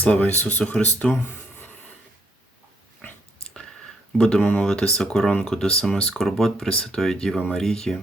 Слава Ісусу Христу! Будемо молитися коронку до семи скорбот Пресвятої Діви Марії,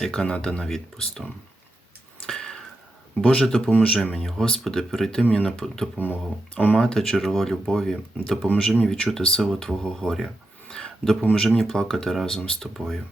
яка надана відпустом. Боже, допоможи мені, Господи, прийти мені на допомогу. О мати, джерело любові, допоможи мені відчути силу Твого горя, допоможи мені плакати разом з Тобою.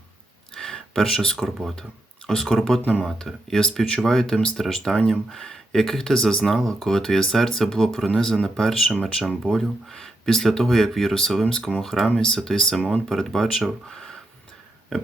Перша скорбота. О скорботна мати, я співчуваю тим стражданням, яких ти зазнала, коли твоє серце було пронизане першим мечем болю, після того, як в Єрусалимському храмі святий Симон передбачив,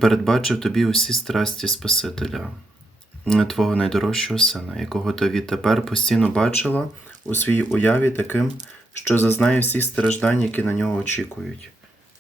передбачив тобі усі страсті Спасителя, Твого найдорожчого сина, якого ти відтепер постійно бачила у своїй уяві таким, що зазнає всіх страждань, які на нього очікують,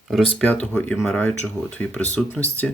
розп'ятого і вмираючого у твоїй присутності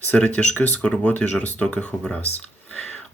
серед тяжких скорбот і жорстоких образ.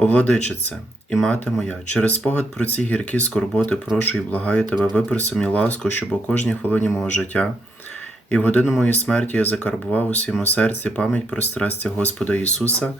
О, владичице, і мати моя, через спогад про ці гіркі скорботи прошу і благаю тебе, випроси мені ласку, щоб у кожній хвилині мого життя і в годину моєї смерті я закарбував у своєму серці пам'ять про страсті Господа Ісуса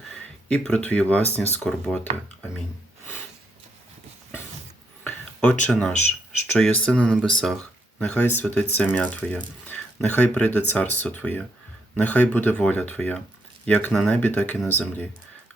і про твої власні скорботи. Амінь. Отче наш, що єси на небесах, нехай святиться ім'я Твоє, нехай прийде царство Твоє, нехай буде воля Твоя, як на небі, так і на землі.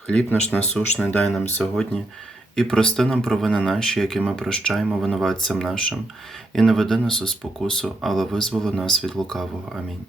Хліб наш насушний дай нам сьогодні, і прости нам провини наші, які ми прощаємо винуватцям нашим, і не веди нас у спокусу, але визволи нас від лукавого. Амінь.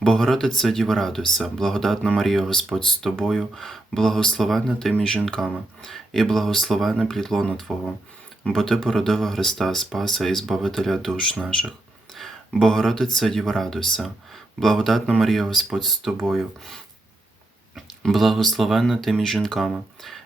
Богородиця Діва радуйся, благодатна Марія Господь з тобою, благословенна ти між жінками, і благословенне плітлоно Твого, бо Ти породила Христа Спаса і Збавителя душ наших. Богородиця Діва радуйся, благодатна Марія Господь з тобою, Благословенна ти між жінками,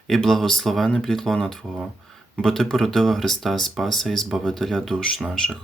і благословене плітлона Твого, бо Ти породила Христа Спаса і Збавителя душ наших.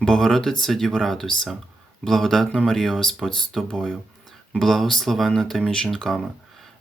Богородиця Дів радуйся, благодатна Марія Господь з тобою, благословенна ти між жінками,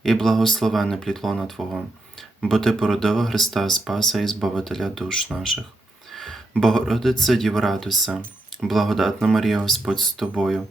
і благословене плітлона Твого, бо Ти породила Христа Спаса і Збавителя душ наших. Богородиця Дів радуйся, благодатна Марія Господь з тобою,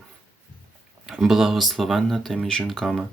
благословенна ти між жінками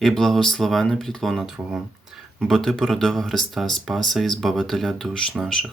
і благословене плітлона Твого, бо Ти породила Христа Спаса і Збавителя душ наших.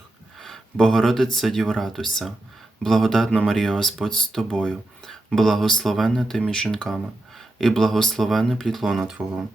Богородиця Дів радуйся, благодатна Марія Господь з тобою, благословенна ти між жінками, і благословене плітлона Твого,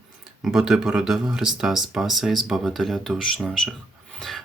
бо Ти породила Христа Спаса і Збавителя душ наших.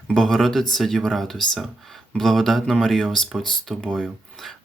Богородиця Дів радуйся, благодатна Марія Господь з тобою,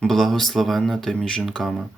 благословенна ти між жінками,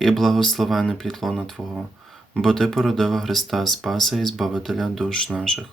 і благословене плітлона Твого бо Ти породила Христа Спаса і Збавителя душ наших.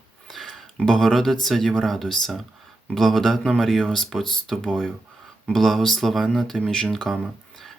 Богородиця Дів радуйся, благодатна Марія Господь з тобою, благословенна ти між жінками,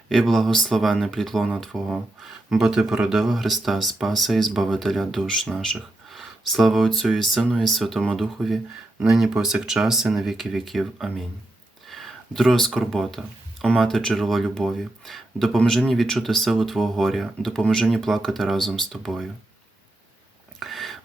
і благословенне плітлона Твого, бо Ти породила Христа Спаса і Збавителя душ наших. Слава Отцю і Сину, і Святому Духові, нині повсякчас, і на віки віків. Амінь. Друга скорбота. О мати джерело любові, допоможи мені відчути силу Твого горя, допоможи мені плакати разом з тобою.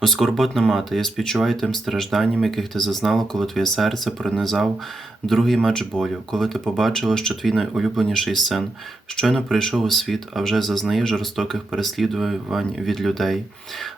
О скорботна мати, я співчуваю тим стражданням, яких ти зазнала, коли твоє серце пронизав другий меч болю, коли ти побачила, що твій найулюбленіший син щойно прийшов у світ, а вже зазнає жорстоких переслідувань від людей,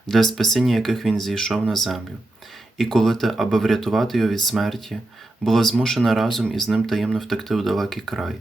для спасіння яких він зійшов на землю. І коли ти, аби врятувати його від смерті, була змушена разом із ним таємно втекти у далекий край,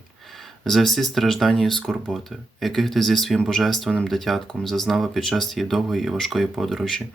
за всі страждання і скорботи, яких ти зі своїм божественним дитятком зазнала під час тієї довгої і важкої подорожі,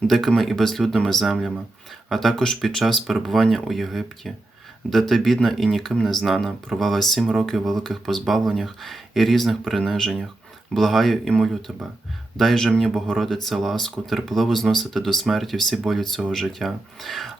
дикими і безлюдними землями, а також під час перебування у Єгипті, де ти, бідна і ніким не знана, провела сім років великих позбавленнях і різних приниженнях. Благаю і молю тебе, дай же мені, Богородице, ласку, терпеливо зносити до смерті всі болі цього життя,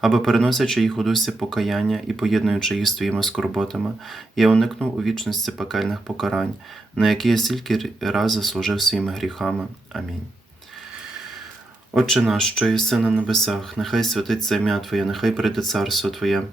аби, переносячи їх у дусі покаяння і поєднуючи їх з твоїми скорботами, я уникнув у вічності пекельних покарань, на які я стільки рази служив своїми гріхами. Амінь. Отче наш, що єси на небесах, нехай святиться ім'я Твоє, нехай прийде царство Твоє.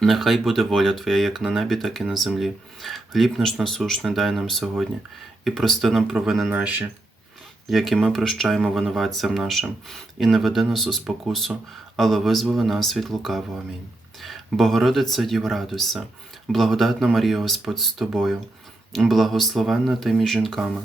Нехай буде воля Твоя, як на небі, так і на землі. Хліб наш насушний дай нам сьогодні, і прости нам провини наші, як і ми прощаємо винуватцям нашим, і не веди нас у спокусу, але визволи нас від лукавого. Амінь. Богородиця Дів радуйся, благодатна Марія Господь з тобою, благословенна ти між жінками,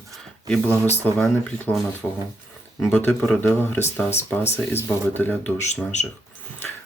і благословенне плітлона Твого, бо Ти породила Христа Спаса і Збавителя душ наших.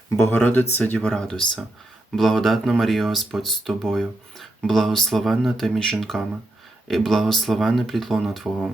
Богородиця Дів радуйся, благодатна Марія Господь з тобою, благословенна ти між жінками, і благословенне плітлона Твого,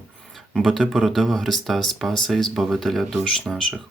бо Ти породила Христа Спаса і Збавителя душ наших.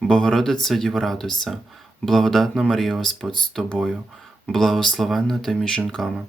Богородице Діва радуйся, благодатна Марія Господь з тобою, благословенна ти між жінками,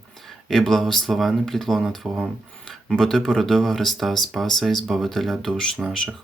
і благословенне плітлона Твого, бо Ти породила Христа Спаса і Збавителя душ наших.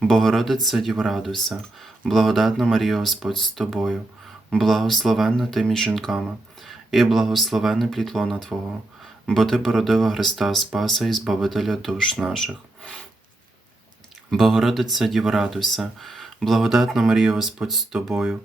Богородице Діва радуйся, благодатна Марія Господь з тобою, благословенна ти між жінками, і благословенне плітлона Твого, бо Ти породила Христа Спаса і Збавителя душ наших. Богородиця Діва радуйся, благодатна Марія Господь з тобою,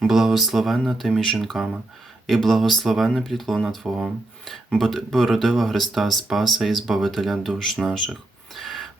благословенна ти між жінками, і благословенне плітлона Твого, бо Ти породила Христа Спаса і Збавителя душ наших.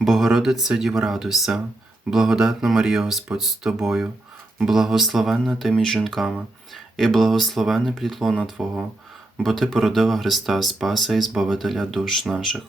Богородиця Діва радуйся, благодатна Марія Господь з тобою, благословенна ти між жінками, і благословенне плітлона Твого, бо Ти породила Христа Спаса і Збавителя душ наших.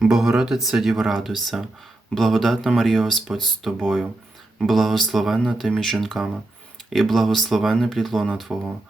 Богородиця Діва радуйся, благодатна Марія Господь з тобою, благословенна ти між жінками, і благословенне плітлона Твого,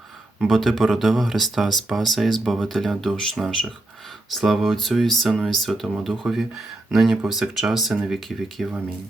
бо Ти породила Христа Спаса і Збавителя душ наших. Слава Отцю і Сину і Святому Духові, нині повсякчас і на віки віків. Амінь.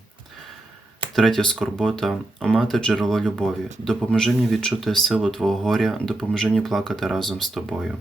Третя скорбота, о мати джерело любові, допоможи мені відчути силу Твого горя, допоможи мені плакати разом з тобою.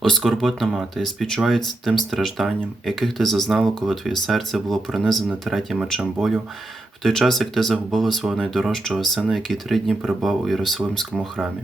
О скорботна мати, я співчуваю тим стражданням, яких ти зазнала, коли твоє серце було пронизане третім мечем болю, той час, як ти загубила свого найдорожчого сина, який три дні перебував у Єрусалимському храмі,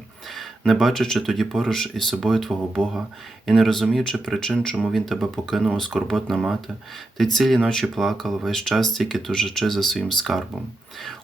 не бачачи тоді поруч із собою Твого Бога і не розуміючи причин, чому він тебе покинув, о скорботна мати, ти цілі ночі плакала весь час, тільки тужачи за своїм скарбом.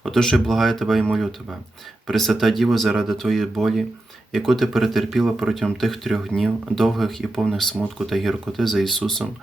Отож я благаю тебе і молю тебе, Пресвята Діво, заради твоєї болі, яку ти перетерпіла протягом тих трьох днів, довгих і повних смутку та гіркоти за Ісусом,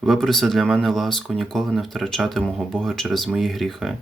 випроси для мене ласку ніколи не втрачати мого Бога через мої гріхи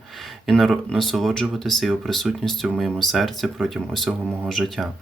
і насолоджуватися Його присутністю в моєму серці протягом усього мого життя,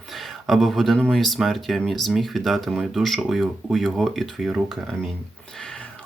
аби в годину моєї смерті я зміг віддати мою душу у Його- і Твої руки. Амінь.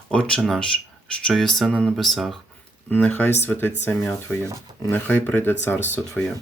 Отче наш, що єси на небесах, нехай святиться ім'я Твоє, нехай прийде царство Твоє.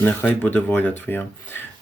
Нехай буде воля Твоя,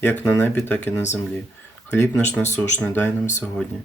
як на небі, так і на землі. Хліб наш насушний дай нам сьогодні,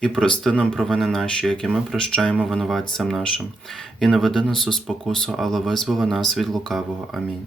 і прости нам провини наші, які ми прощаємо винуватцям нашим, і не веди нас у спокусу, але визволи нас від лукавого. Амінь.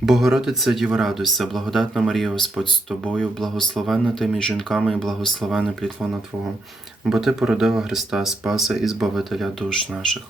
Богородиця Діва радуйся, благодатна Марія Господь з тобою, благословенна ти між жінками і благословенне плітлона Твого, бо Ти породила Христа Спаса і Збавителя душ наших.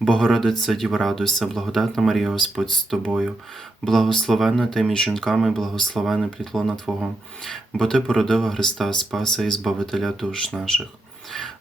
Богородиця Діва радуйся, благодатна Марія Господь з тобою, благословенна ти між жінками, благословенне плітлона Твого, бо Ти породила Христа Спаса і Збавителя душ наших.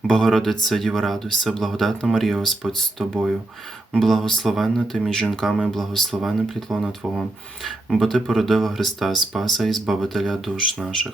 Богородиця Діва радуйся, благодатна Марія Господь з тобою, благословенна ти між жінками, благословенне плітлона Твого, бо Ти породила Христа Спаса і Збавителя душ наших.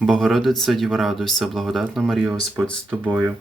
Богородиця Діва радуйся, благодатна Марія Господь з тобою,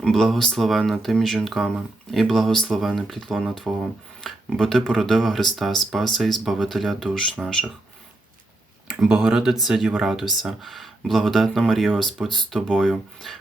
Благословенна ти між жінками, і благословенне плітлона Твого, бо Ти породила Христа Спаса і Збавителя душ наших. Богородиця Дів радуйся, благодатна Марія Господь з тобою,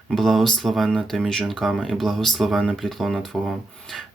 благословенна ти між жінками, і благословенне плітлона Твого,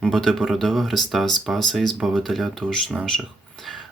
бо Ти породила Христа Спаса і Збавителя душ наших.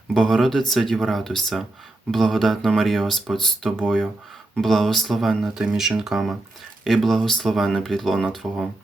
Богородиця Дів радуйся, благодатна Марія Господь з тобою, благословенна ти між жінками, і благословенне плітлона Твого,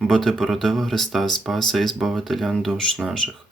бо Ти породила Христа Спаса і Збавителя душ наших.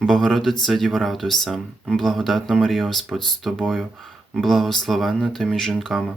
Богородиця Діва радуйся, благодатна Марія Господь з тобою, благословенна ти між жінками,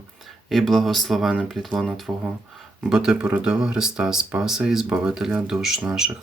і благословенне плітлона Твого, бо Ти породила Христа Спаса і Збавителя душ наших.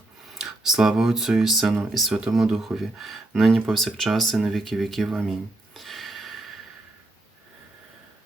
Слава Отцю і Сину, і Святому Духові, нині повсякчас і на віки віків. Амінь.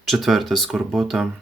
Четверта скорбота.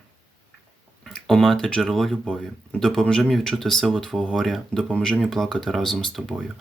О мати, джерело любові, допоможи мені відчути силу Твого горя, допоможи мені плакати разом з тобою.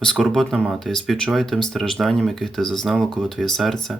О скорботна мати, я співчуваю тим стражданням, яких ти зазнала, коли твоє серце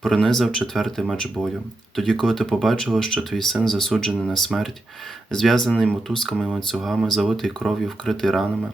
пронизав четвертий меч болю. Тоді, коли ти побачила, що твій син засуджений на смерть, зв'язаний мотузками і ланцюгами, залитий кров'ю, вкритий ранами,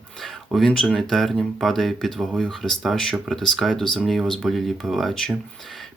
увінчений тернім, падає під вагою Христа, що притискає до землі його зболілі плечі,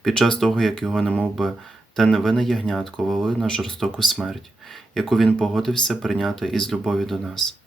під час того, як його немов би те невинне ягнятко вели на жорстоку смерть, яку він погодився прийняти із любові до нас.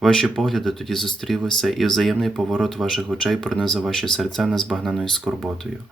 Ваші погляди тоді зустрілися, і взаємний поворот ваших очей пронизав ваші серця незбагненою скорботою.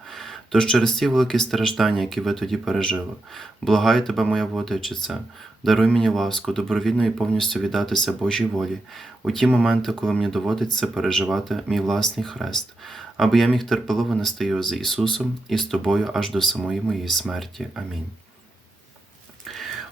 Тож через ті великі страждання, які ви тоді пережили, благаю тебе, моя владичиця, даруй мені ласку, добровільно і повністю віддатися Божій волі у ті моменти, коли мені доводиться переживати мій власний хрест, аби я міг терпеливо нести його з Ісусом і з тобою аж до самої моєї смерті. Амінь.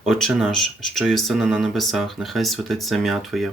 Отче наш, що єси на небесах, нехай святиться ім'я Твоє,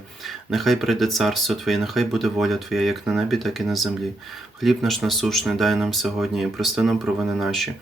нехай прийде царство Твоє, нехай буде воля Твоя, як на небі, так і на землі. Хліб наш насушний дай нам сьогодні, і прости нам провини наші,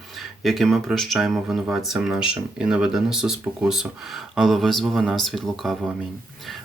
які ми прощаємо винуватцям нашим, і не веди нас у спокусу, але визволи нас від лукавого. Амінь.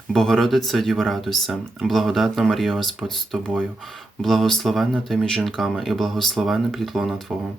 Богородиця Діва радуйся, благодатна Марія Господь з тобою, благословенна ти між жінками, і благословенне плітлона Твого,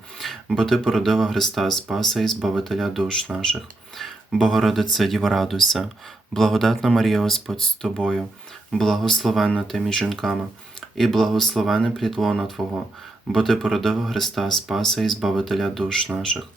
бо Ти породила Христа Спаса і Збавителя душ наших. Богородице Діва радуйся, благодатна Марія Господь з тобою, благословенна ти між жінками, і благословене плітлона Твого, бо Ти породила Христа Спаса і Збавителя душ наших.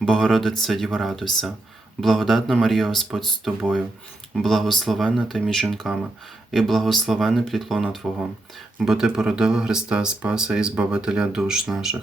Богородице Діва радуйся, благодатна Марія Господь з тобою, благословенна ти між жінками, і благословене плітлона Твого, бо Ти породила Христа Спаса і Збавителя душ наших.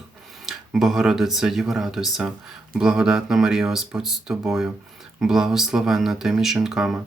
Богородице Діва радуйся, благодатна Марія Господь з тобою, благословенна ти між жінками,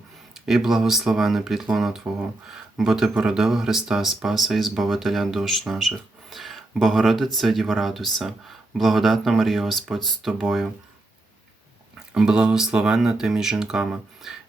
і благословене плітлона Твого, бо Ти породила Христа Спаса і Збавителя душ наших. Богородице Діва радуйся, благодатна Марія Господь з тобою, благословенна ти між жінками,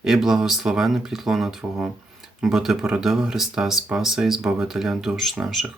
і благословене плітлона Твого, бо Ти породила Христа Спаса і Збавителя душ наших.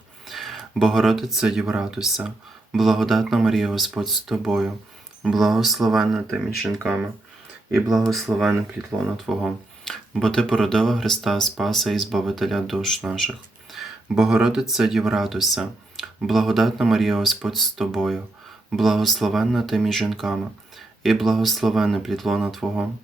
Богородице Діва радуйся, благодатна Марія Господь з тобою, благословенна ти між жінками, і благословене плітлона Твого, бо Ти породила Христа Спаса і Збавителя душ наших. Богородице Діва радуйся, благодатна Марія Господь з тобою, благословенна ти між жінками, і благословене плітлона Твого,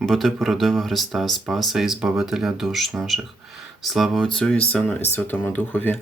бо Ти породила Христа Спаса і Збавителя душ наших. Слава Отцю і Сину, і Святому Духові,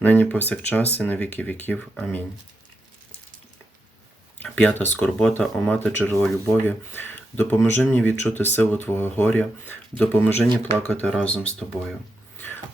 нині повсякчас і на віки віків. Амінь. П'ята скорбота, о мати джерело любові, допоможи мені відчути силу Твого горя, допоможи мені плакати разом з тобою.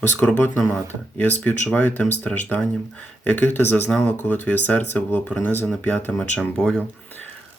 О скорботна мати, я співчуваю тим стражданням, яких ти зазнала, коли твоє серце було пронизане п'ятим мечем болю,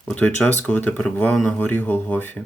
у той час, коли ти перебував на горі Голгофі,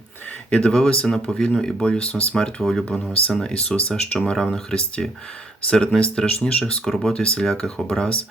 і дивилася на повільну і болісну смерть твого улюбленого Сина Ісуса, що марав на Христі, серед найстрашніших скорбот і всіляких образ,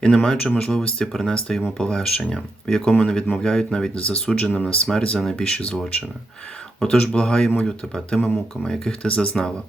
і не маючи можливості принести йому полегшення, в якому не відмовляють навіть засудженим на смерть за найбільші злочини. Отож благаю і молю тебе тими муками, яких ти зазнала,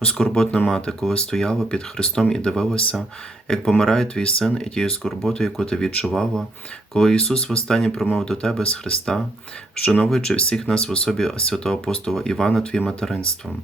о скорботна мати, коли стояла під Христом і дивилася, як помирає твій син і тією скорботою, яку ти відчувала, коли Ісус востаннє промов до тебе з Христа, вшановуючи всіх нас в особі святого апостола Івана твоїм материнством.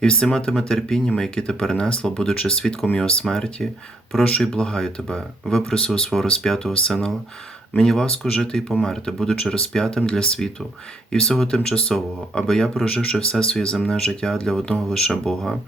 І всіма тими терпіннями, які ти перенесла, будучи свідком його смерті, прошу і благаю тебе, випроси свого розп'ятого сина, мені ласку жити і померти, будучи розп'ятим для світу і всього тимчасового, аби я, проживши все своє земне життя для одного лише Бога,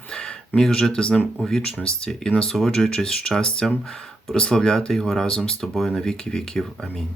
міг жити з ним у вічності і, насолоджуючись щастям, прославляти його разом з тобою на віки віків. Амінь.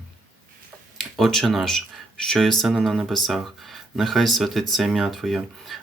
Отче наш, що єси на небесах, нехай святиться ім'я Твоє,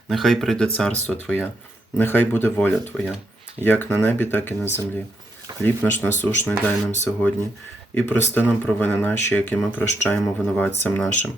нехай прийде царство Твоє, нехай буде воля Твоя, як на небі, так і на землі. Хліб наш насушний дай нам сьогодні, і прости нам провини наші, які ми прощаємо винуватцям нашим.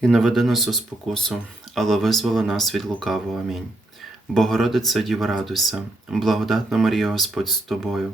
І не веди нас у спокусу, але визволи нас від лукавого. Амінь. Богородиця Діва радуйся, благодатна Марія Господь з тобою,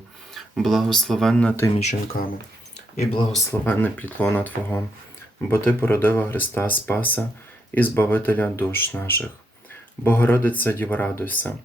благословенна ти між жінками, і благословенне плітлона Твого, бо Ти породила Христа Спаса і Збавителя душ наших. Богородиця Діва радуйся,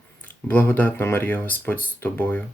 благодатна Марія Господь з тобою,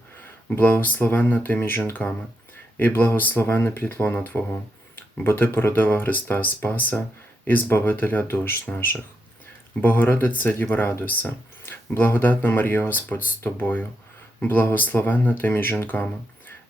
благословенна ти між жінками, і благословенне плітлона Твого, бо Ти породила Христа Спаса і Збавителя душ наших. Богородиця Діва радуйся, благодатна Марія Господь з тобою, благословенна ти між жінками,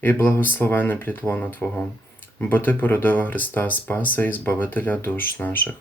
і благословенне плітлона Твого, бо Ти породила Христа Спаса і Збавителя душ наших.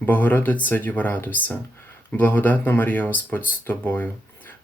Богородиця Діва радуйся, благодатна Марія Господь з тобою,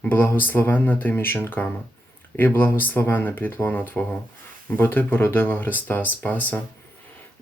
благословенна ти між жінками, і благословенне плітлона Твого, бо Ти породила Христа Спаса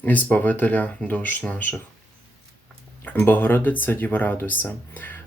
і Збавителя душ наших. Богородиця Діва радуйся,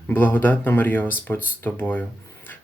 благодатна Марія Господь з тобою,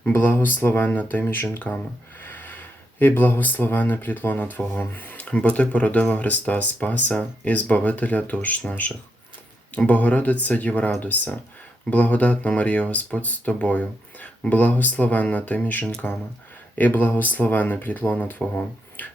благословенна ти між жінками, і благословенне плітлона Твого, бо Ти породила Христа Спаса і Збавителя душ наших. Богородиця Дів благодатна Марія Господь з тобою, благословенна ти між жінками, і благословенне плітлона Твого,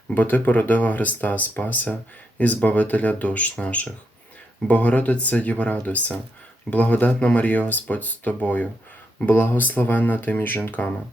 бо Ти породила Христа Спаса і Збавителя душ наших. Богородиця Дів благодатна Марія Господь з тобою, благословенна ти між жінками,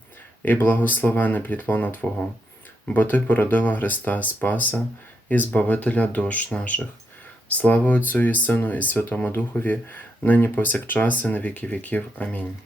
і благословенне плітлона Твого, бо Ти породила Христа Спаса і Збавителя душ наших. Слава Отцю і Сину і Святому Духові, нині повсякчас і на віки віків. Амінь.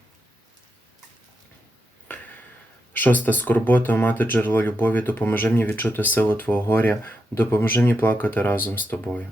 Шоста скорбота, мати джерело любові, допоможи мені відчути силу Твого горя, допоможи мені плакати разом з тобою.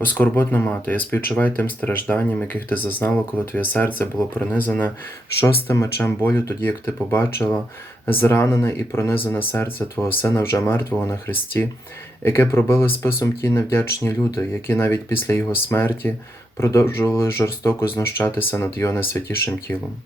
О скорботна мати, я співчуваю тим стражданням, яких ти зазнала, коли твоє серце було пронизане шостим мечем болю, тоді як ти побачила зранене і пронизане серце Твого Сина вже мертвого на Христі, яке пробили списом ті невдячні люди, які навіть після його смерті продовжували жорстоко знущатися над його найсвятішим тілом.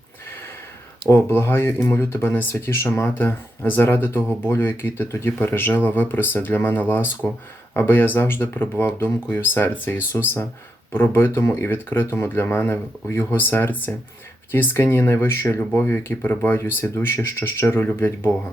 О, благаю і молю тебе, найсвятіша мати, заради того болю, який ти тоді пережила, випроси для мене ласку, аби я завжди перебував думкою в серці Ісуса, пробитому і відкритому для мене в Його серці, в тій скині найвищої любові, в якій перебувають усі душі, що щиро люблять Бога.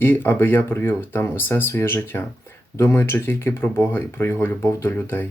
І аби я провів там усе своє життя, думаючи тільки про Бога і про Його любов до людей.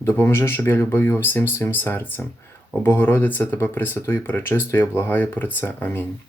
Допоможи, щоб я любив його всім своїм серцем. О Богородице тебе пресвятую і пречисту, я благаю про це. Амінь.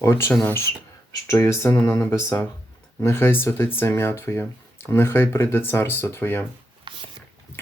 Отче наш, що єси на небесах, нехай святиться ім'я Твоє, нехай прийде царство Твоє,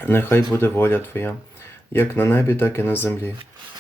нехай буде воля Твоя, як на небі, так і на землі.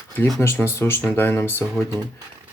Хліб наш насушний дай нам сьогодні,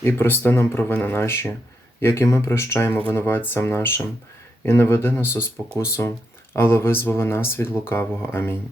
і прости нам провини наші, як і ми прощаємо винуватцям нашим, і не веди нас у спокусу, але визволи нас від лукавого. Амінь.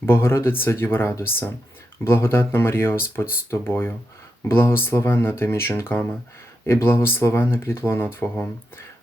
Богородиця Діва радуйся, благодатна Марія Господь з тобою, благословенна ти між жінками, і благословенне плітлона Твого,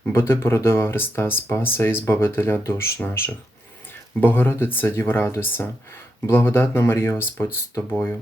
бо Ти породила Христа Спаса і Збавителя душ наших. Богородиця Діва радуйся, благодатна Марія Господь з тобою,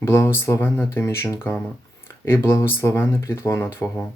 благословенна ти між жінками, і благословенне плітлона Твого,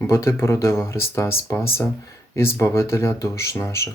бо Ти породила Христа Спаса і Збавителя душ наших.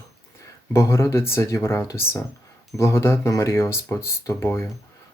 Богородиця Діва радуйся, благодатна Марія Господь з тобою,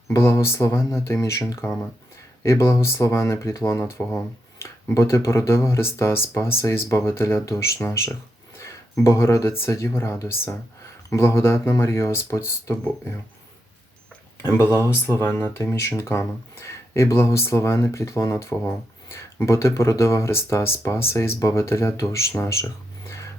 благословенна ти між жінками, і благословенне плітлона Твого, бо Ти породила Христа Спаса і Збавителя душ наших. Богородиця Діва радуйся, благодатна Марія Господь з тобою, благословенна ти між жінками, і благословенне плітлона Твого, бо Ти породила Христа Спаса і Збавителя душ наших.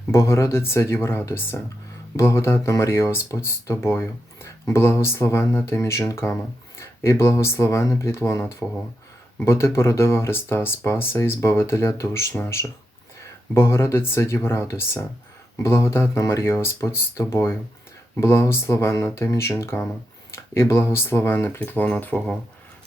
Богородиця Діва радуйся, благодатна Марія Господь з тобою, благословенна ти жінками, і благословенне плітлона Твого, бо Ти породила Христа Спаса і Збавителя душ наших. Богородиця Діва радуйся, благодатна Марія Господь з тобою, благословенна ти між жінками, і благословенне плітлона Твого,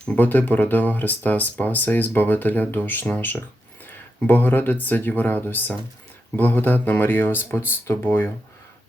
бо Ти породила Христа Спаса і Збавителя душ наших. Богородиця Діва радуйся, благодатна Марія Господь з тобою,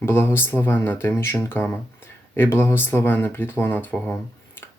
благословенна ти між жінками, і благословенне плітлона Твого,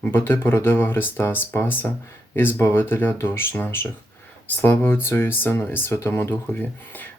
бо Ти породила Христа Спаса і Збавителя душ наших. Слава Отцю і Сину і Святому Духові,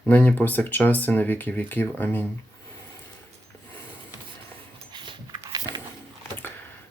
нині повсякчас і на віки віків. Амінь.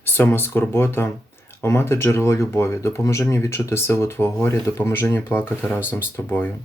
Сьома скорбота. О мати джерело любові, допоможи мені відчути силу Твого горя, допоможи мені плакати разом з тобою.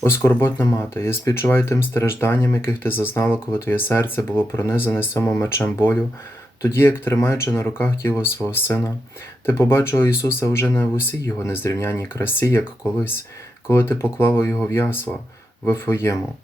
О скорботна мати, я співчуваю тим стражданням, яких ти зазнала, коли твоє серце було пронизане сьомим мечем болю, тоді, як тримаючи на руках тіло свого сина, ти побачила Ісуса вже не в усій його незрівняній красі, як колись, коли ти поклала його в ясла в Ефоєму,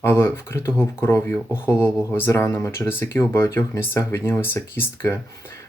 але вкритого в кров'ю, охололого, з ранами, через які у багатьох місцях виднілися кістки,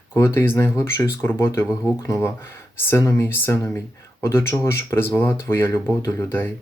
коли ти із найглибшою скорботою вигукнула Сину мій, сину мій, о до чого ж призвела твоя любов до людей?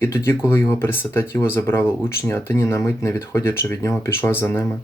І тоді, коли його пресвяте тіло забрало учні, а ти ні на мить не відходячи від нього, пішла за ними,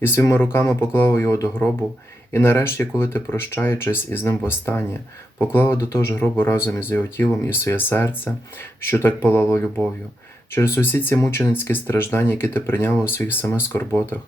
і своїми руками поклала його до гробу, і нарешті, коли ти, прощаючись із ним востаннє, поклала до того ж гробу разом із його тілом і своє серце, що так палало любов'ю. через усі ці мученицькі страждання, які ти прийняла у своїх семи скорботах.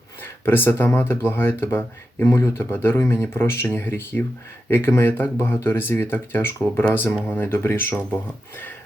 Пресвята мати, благаю тебе і молю тебе, даруй мені прощення гріхів, якими я так багато разів і так тяжко образи мого найдобрішого Бога.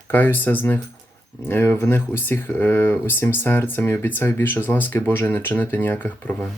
Каюся з них. Е, В них усіх, е, усім серцем і обіцяю більше з ласки Божої не чинити ніяких провин.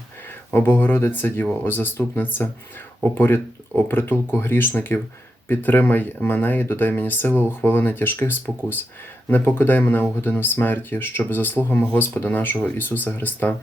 О Богородице Діво, о заступниця, о, поряд, о притулку грішників, підтримай мене і додай мені силу у тяжких спокус. Не покидай мене у годину смерті, щоб заслугами Господа нашого Ісуса Христа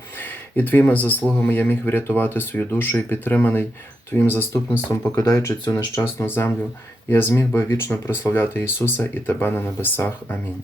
і Твоїми заслугами я міг врятувати свою душу і підтриманий Твоїм заступництвом, покидаючи цю нещасну землю, я зміг би вічно прославляти Ісуса і Тебе на небесах. Амінь.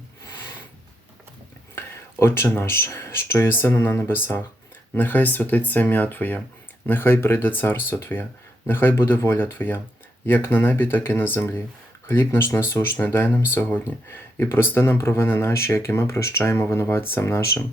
Отче наш, що єси на небесах, нехай святиться ім'я Твоє, нехай прийде царство Твоє, нехай буде воля Твоя, як на небі, так і на землі. Хліб наш насушний дай нам сьогодні, і прости нам провини наші, які ми прощаємо винуватцям нашим,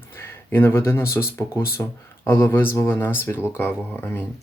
і не веди нас у спокусу, але визволи нас від лукавого. Амінь.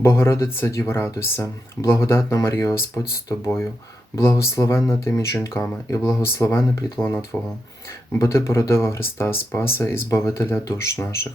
Богородиця Діва благодатна Марія Господь з тобою, благословенна ти між жінками, і благословенне плітлона Твого, бо ти породила Христа Спаса і Збавителя душ наших.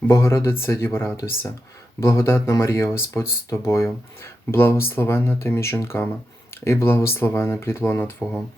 Богородиця Діва радуйся, благодатна Марія Господь з тобою, благословенна ти між жінками, і благословенне плітлона Твого,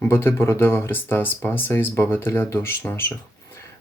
бо ти породила Христа Спаса і Збавителя душ наших.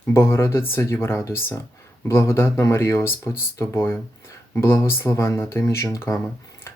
Богородиця Діва радуйся, благодатна Марія Господь з тобою, благословенна ти між жінками,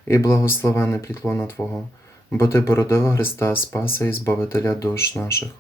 і благословенне плітлона Твого, бо ти породила Христа Спаса і Збавителя душ наших.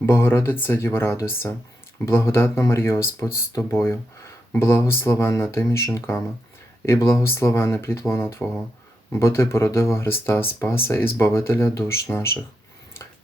Богородиця Діва радуйся, благодатна Марія Господь з тобою, благословенна ти між жінками, і благословенне плітлона Твого, бо ти породила Христа Спаса і Збавителя душ наших.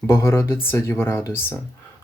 Богородиця Діва радуйся,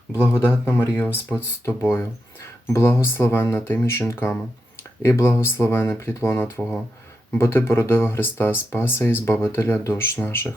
благодатна Марія Господь з тобою, благословенна ти між жінками, і благословенне плітлона Твого, бо ти породила Христа Спаса і Збавителя душ наших.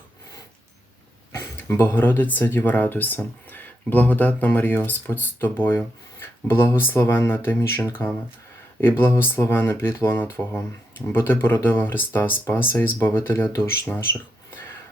Богородиця Діва радуйся, благодатна Марія Господь з тобою, благословенна ти між жінками, і благословенне плітлона Твого, бо ти породила Христа Спаса і Збавителя душ наших.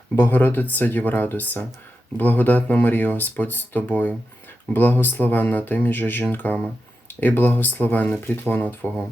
Богородиця Діва радуйся, благодатна Марія Господь з тобою, благословенна ти між жінками, і благословенне плітлона Твого,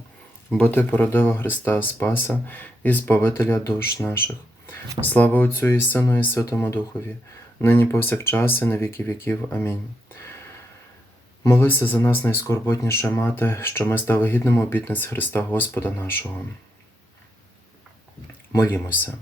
бо ти породила Христа Спаса і Збавителя душ наших. Слава Отцю і Сину і Святому Духові, нині повсякчас і на віки віків. Амінь. Молися за нас, найскорботніша мати, що ми стали гідними обітниць Христа Господа нашого. Молімося.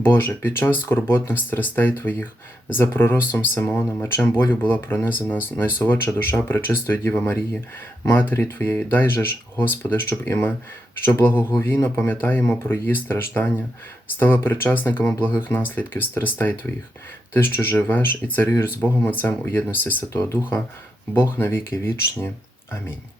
Боже, під час скорботних страстей Твоїх, за проросом Симона, мечем болю була пронизана найсолодша душа Пречистої Діви Марії, Матері Твоєї, дай же ж, Господи, щоб і ми, що благоговійно пам'ятаємо про її страждання, стали причасниками благих наслідків страстей Твоїх, Ти, що живеш і царюєш з Богом Отцем у єдності Святого Духа, Бог навіки вічні. Амінь.